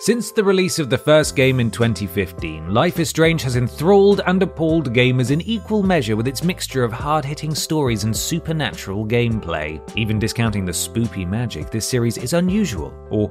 Since the release of the first game in 2015, Life is Strange has enthralled and appalled gamers in equal measure with its mixture of hard hitting stories and supernatural gameplay. Even discounting the spoopy magic, this series is unusual, or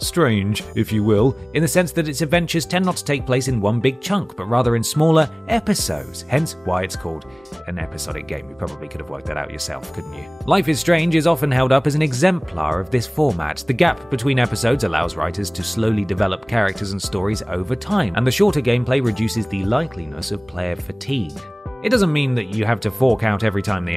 strange, if you will, in the sense that its adventures tend not to take place in one big chunk, but rather in smaller episodes, hence why it's called an episodic game. You probably could have worked that out yourself, couldn't you? Life is Strange is often held up as an exemplar of this format. The gap between episodes allows writers to slowly develop characters and stories over time, and the shorter gameplay reduces the likeliness of player fatigue. It doesn't mean that you have to fork out every time they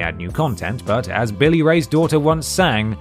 add new content, but as Billy Ray's daughter once sang,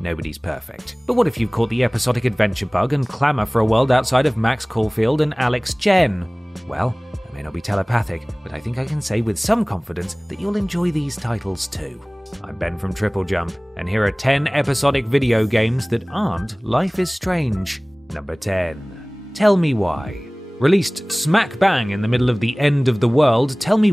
Nobody's perfect. But what if you've caught the episodic adventure bug and clamour for a world outside of Max Caulfield and Alex Chen? Well, I may not be telepathic, but I think I can say with some confidence that you'll enjoy these titles too. I'm Ben from Triple Jump, and here are 10 episodic video games that aren't Life is Strange. Number 10. Tell Me Why. Released smack bang in the middle of the end of the world, Tell Me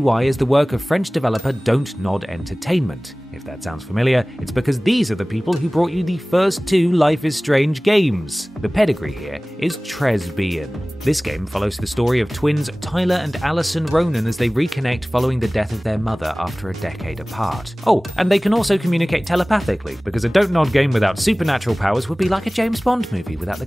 Why is the work of French developer Don't Nod Entertainment. If that sounds familiar, it's because these are the people who brought you the first two Life is Strange games. The pedigree here is Tresbian. This game follows the story of twins Tyler and Alyson Ronan as they reconnect following the death of their mother after a decade apart. Oh, and they can also communicate telepathically, because a Don't Nod game without supernatural powers would be like a James Bond movie without the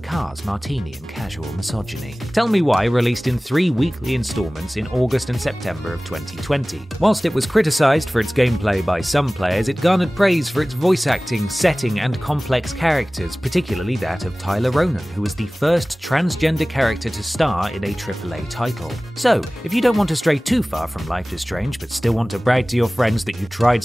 cars, martini, and casual misogyny. Tell Me Why released in three weekly installments in August and September of 2020. Whilst it was criticised for its gameplay by some players, players, it garnered praise for its voice acting, setting, and complex characters, particularly that of Tyler Ronan, who was the first transgender character to star in a AAA title. So, if you don't want to stray too far from Life is Strange but still want to brag to your friends that you tried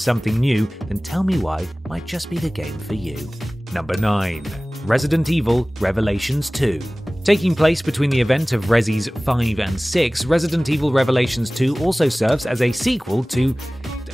something new, then Tell Me Why might just be the game for you. Number 9. Resident Evil Revelations 2. Taking place between the event of Resi's 5 and 6, Resident Evil Revelations 2 also serves as a sequel to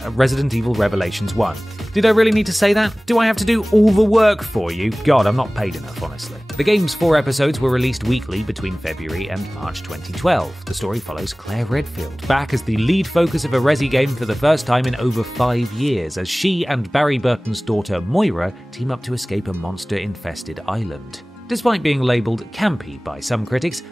Uh, Resident Evil Revelations 1. Did I really need to say that? Do I have to do all the work for you? God, I'm not paid enough, honestly. The game's four episodes were released weekly between February and March 2012. The story follows Claire Redfield, back as the lead focus of a Resi game for the first time in over five years, as she and Barry Burton's daughter Moira team up to escape a monster infested island. Despite being labelled campy by some critics,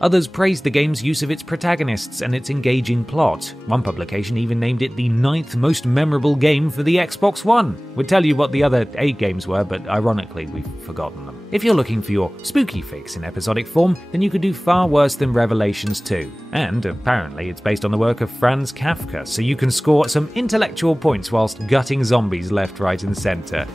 others praised the game's use of its protagonists and its engaging plot. One publication even named it the ninth most memorable game for the Xbox One. We'd tell you what the other eight games were, but ironically, we've forgotten them. If you're looking for your spooky fix in episodic form, then you could do far worse than Revelations 2. And apparently, it's based on the work of Franz Kafka, so you can score some intellectual points whilst gutting zombies left, right, and centre.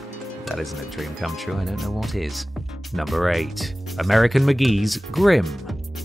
If that isn't a dream come true, I don't know what is. Number 8. American McGee's Grimm.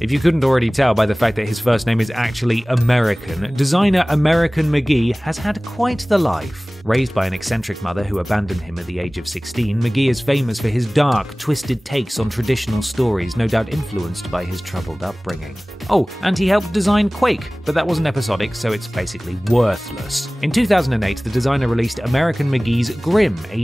If you couldn't already tell by the fact that his first name is actually American, designer American McGee has had quite the life. Raised by an eccentric mother who abandoned him at the age of 16, McGee is famous for his dark, twisted takes on traditional stories, no doubt influenced by his troubled upbringing. Oh, and he helped design Quake, but that wasn't episodic, so it's basically worthless. In 2008, the designer released American McGee's Grimm, a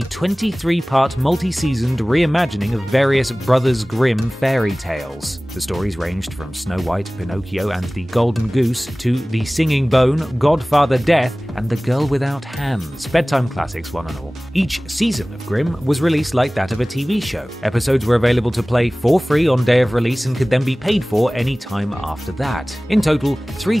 23 part, multi seasoned reimagining of various Brothers Grimm fairy tales. The stories ranged from Snow White, Pinocchio, and the Golden Goose to The Singing Bone, Godfather Death, and The Girl Without Hands bedtime classics one and all. Each season of Grimm was released like that of a TV show. Episodes were available to play for free on day of release and could then be paid for any time after that. In total, three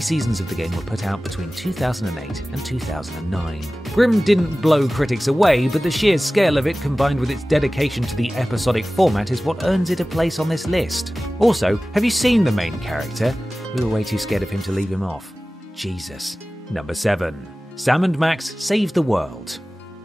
seasons of the game were put out between 2008 and 2009. Grimm didn't blow critics away, but the sheer scale of it combined with its dedication to the episodic format is what earns it a place on this list. Also, have you seen the main character? We were way too scared of him to leave him off. Jesus. Number 7. Sam and Max save the world.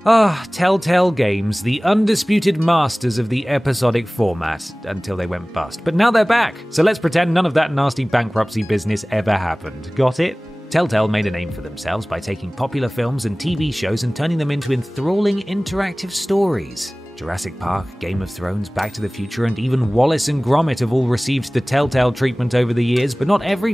Ah, Telltale Games, the undisputed masters of the episodic format, until they went bust. But now they're back, so let's pretend none of that nasty bankruptcy business ever happened. Got it? Telltale made a name for themselves by taking popular films and TV shows and turning them into enthralling interactive stories. Jurassic Park, Game of Thrones, Back to the Future, and even Wallace and Gromit have all received the Telltale treatment over the years, but not every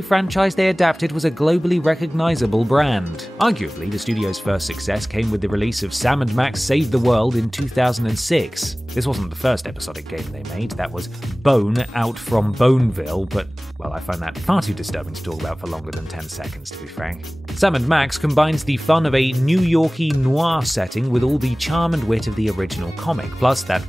franchise they adapted was a globally recognizable brand. Arguably, the studio's first success came with the release of Sam and Max Save the World in 2006. This wasn't the first episodic game they made, that was Bone Out from Boneville, but, well, I find that far too disturbing to talk about for longer than 10 seconds, to be frank. Sam and Max combines the fun of a New Yorky noir setting with all the charm and wit of the original comic, plus that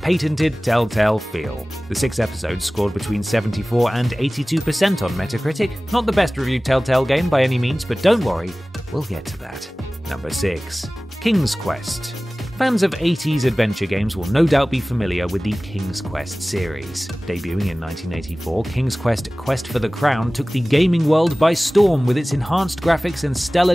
patented Telltale feel. The six episodes scored between 74 and 82% on Metacritic. Not the best reviewed Telltale game by any means, but don't worry, we'll get to that. Number 6. King's Quest. Fans of 80s adventure games will no doubt be familiar with the King's Quest series. Debuting in 1984, King's Quest Quest for the Crown took the gaming world by storm with its enhanced graphics and stellar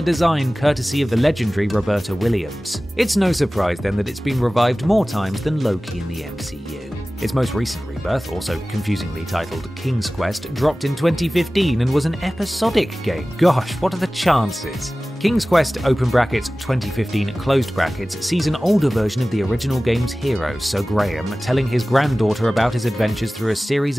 design courtesy of the legendary Roberta Williams. It's no surprise then that it's been revived more times than Loki in the MCU. Its most recent rebirth, also confusingly titled King's Quest, dropped in 2015 and was an episodic game. Gosh, what are the chances? King's Quest open brackets 2015 closed brackets sees an older version of the original game's hero, Sir Graham, telling his granddaughter about his adventures through a series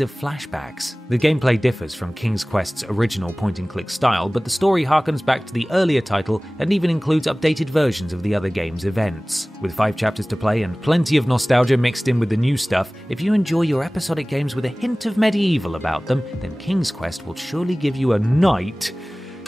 of flashbacks. The gameplay differs from King's Quest's original point and click style, but the story harkens back to the earlier title and even includes updated versions of the other game's events. With five chapters to play and plenty of nostalgia mixed in with the new stuff, if you enjoy your episodic games with a hint of medieval about them, then King's Quest will surely give you a night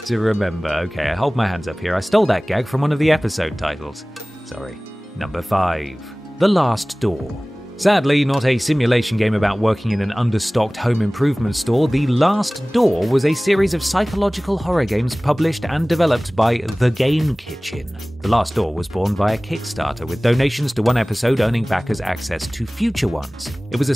to remember. Okay, I hold my hands up here. I stole that gag from one of the episode titles. Sorry. Number 5 The Last Door. Sadly, not a simulation game about working in an understocked home improvement store, The Last Door was a series of psychological horror games published and developed by The Game Kitchen. The Last Door was born via Kickstarter, with donations to one episode earning backers access to future ones. It was a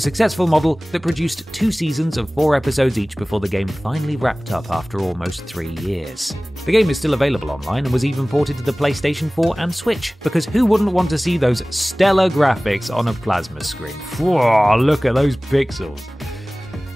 successful model that produced two seasons of four episodes each before the game finally wrapped up after almost three years. The game is still available online and was even ported to the PlayStation 4 and Switch, because who wouldn't want to see those stellar graphics on a plasma screen? Whoa, look at those pixels.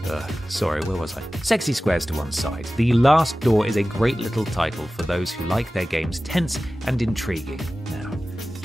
Uh, sorry, where was I? Sexy squares to one side. The Last Door is a great little title for those who like their games tense and intriguing. Now,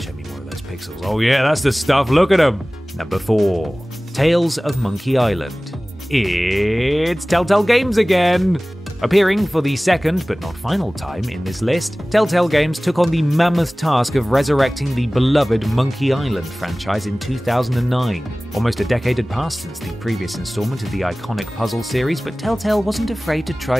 show me more of those pixels. Oh, yeah, that's the stuff. Look at them. Number four Tales of Monkey Island. It's Telltale Games again! Appearing for the second but not final time in this list, Telltale Games took on the mammoth task of resurrecting the beloved Monkey Island franchise in 2009. Almost a decade had passed since the previous installment of the iconic puzzle series, but Telltale wasn't afraid to try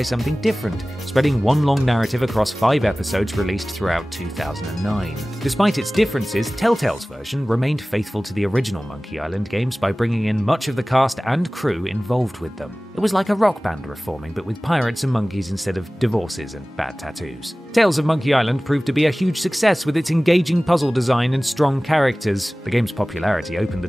something different, spreading one long narrative across five episodes released throughout 2009. Despite its differences, Telltale's version remained faithful to the original Monkey Island games by bringing in much of the cast and crew involved with them. It was like a rock band reforming, but with pirates and monkeys instead of divorces and bad tattoos. Tales of Monkey Island proved to be a huge success with its engaging puzzle design and strong characters. The game's popularity opened the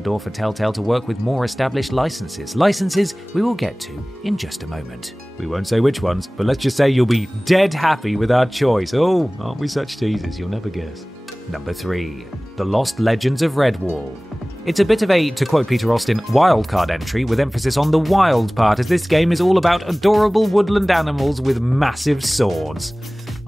door for Telltale to work with more established licenses, licenses we will get to in just a moment. We won't say which ones, but let's just say you'll be dead happy with our choice. Oh, aren't we such teasers? You'll never guess. Number 3 The Lost Legends of Redwall. It's a bit of a, to quote Peter Austin, wildcard entry with emphasis on the wild part, as this game is all about adorable woodland animals with massive swords.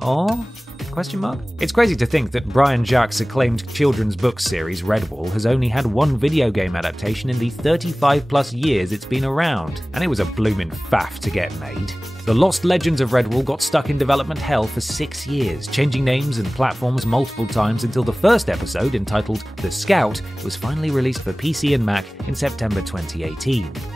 Oh? Question mark? It's crazy to think that Brian Jacques' acclaimed children's book series Redwall has only had one video game adaptation in the 35 plus years it's been around, and it was a bloomin' faff to get made. The Lost Legends of Redwall got stuck in development hell for six years, changing names and platforms multiple times until the first episode, entitled The Scout, was finally released for PC and Mac in September 2018.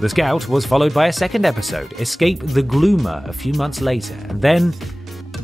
The Scout was followed by a second episode, Escape the Gloomer, a few months later, and then,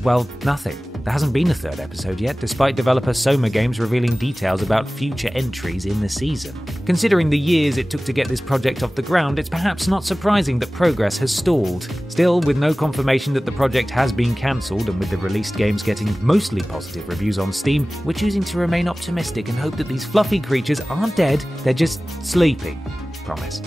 well, nothing. There hasn't been a third episode yet, despite developer Soma Games revealing details about future entries in the season. Considering the years it took to get this project off the ground, it's perhaps not surprising that progress has stalled. Still, with no confirmation that the project has been cancelled, and with the released games getting mostly positive reviews on Steam, we're choosing to remain optimistic and hope that these fluffy creatures aren't dead, they're just sleeping. Promise.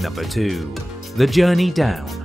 Number 2 The Journey Down.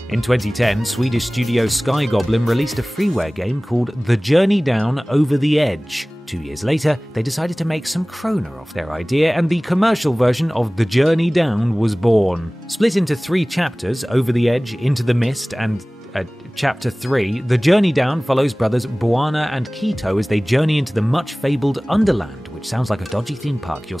In 2010, Swedish studio Sky Goblin released a freeware game called The Journey Down Over the Edge. Two years later, they decided to make some kroner off their idea, and the commercial version of The Journey Down was born. Split into three chapters Over the Edge, Into the Mist, and uh, Chapter 3, The Journey Down follows brothers Bwana and Kito as they journey into the much fabled Underland which sounds like a dodgy theme park your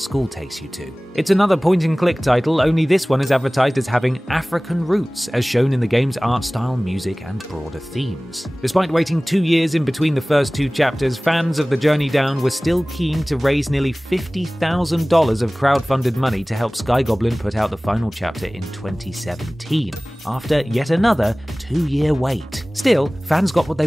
school takes you to. It's another point and click title, only this one is advertised as having African roots, as shown in the game's art style, music, and broader themes. Despite waiting two years in between the first two chapters, fans of The Journey Down were still keen to raise nearly $50,000 of crowd-funded money to help Sky Goblin put out the final chapter in 2017, after yet another two-year wait. Still, fans got what they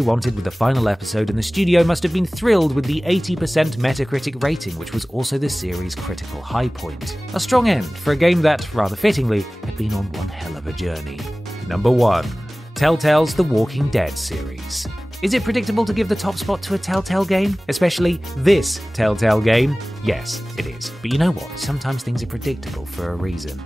wanted with the final episode, and the studio must have been thrilled with the 80% Metacritic rating, which was also the series' critical high point. A strong end for a game that, rather fittingly, had been on one hell of a journey. Number 1 Telltale's The Walking Dead series. Is it predictable to give the top spot to a Telltale game? Especially this Telltale game? Yes, it is. But you know what? Sometimes things are predictable for a reason.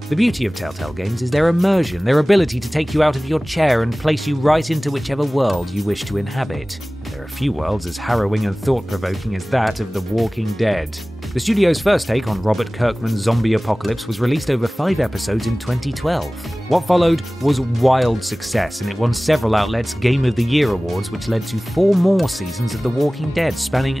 The beauty of Telltale games is their immersion, their ability to take you out of your chair and place you right into whichever world you wish to inhabit. There are few worlds as harrowing and thought provoking as that of The Walking Dead. The studio's first take on Robert Kirkman's zombie apocalypse was released over five episodes in 2012. What followed was wild success, and it won several outlets' Game of the Year awards, which led to four more seasons of The Walking Dead, spanning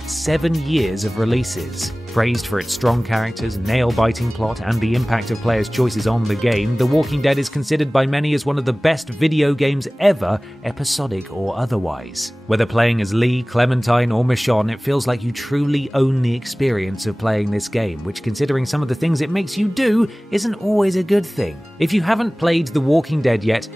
seven years of releases. Praised for its strong characters, nail biting plot, and the impact of players' choices on the game, The Walking Dead is considered by many as one of the best video games ever, episodic or otherwise. Whether playing as Lee, Clementine, or Michonne, it feels like you truly own the experience of playing this game, which, considering some of the things it makes you do, isn't always a good thing. If you haven't played The Walking Dead yet,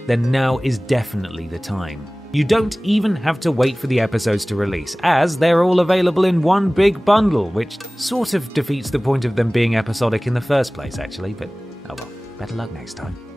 then now is definitely the time. You don't even have to wait for the episodes to release, as they're all available in one big bundle, which sort of defeats the point of them being episodic in the first place, actually, but oh well, better luck next time.